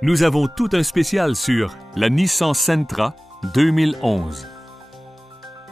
nous avons tout un spécial sur la Nissan Sentra 2011.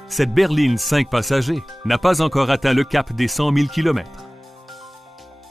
Cette berline 5 passagers n'a pas encore atteint le cap des 100 000 km.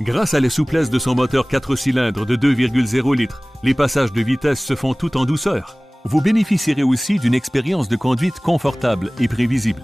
Grâce à la souplesse de son moteur 4 cylindres de 2,0 litres, les passages de vitesse se font tout en douceur. Vous bénéficierez aussi d'une expérience de conduite confortable et prévisible.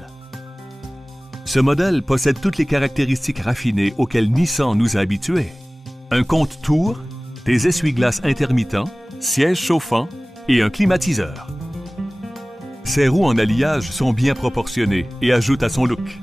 Ce modèle possède toutes les caractéristiques raffinées auxquelles Nissan nous a habitués. Un compte-tour, des essuie-glaces intermittents, sièges chauffants et un climatiseur. Ses roues en alliage sont bien proportionnées et ajoutent à son look.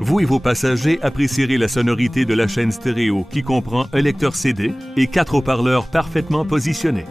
Vous et vos passagers apprécierez la sonorité de la chaîne stéréo qui comprend un lecteur CD et quatre haut-parleurs parfaitement positionnés.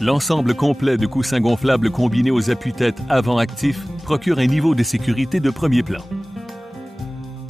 L'ensemble complet de coussins gonflables combinés aux appuis-têtes avant actifs procure un niveau de sécurité de premier plan.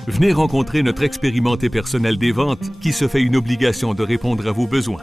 Venez rencontrer notre expérimenté personnel des ventes qui se fait une obligation de répondre à vos besoins.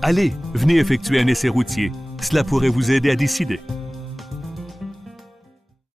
Allez, venez effectuer un essai routier. Cela pourrait vous aider à décider.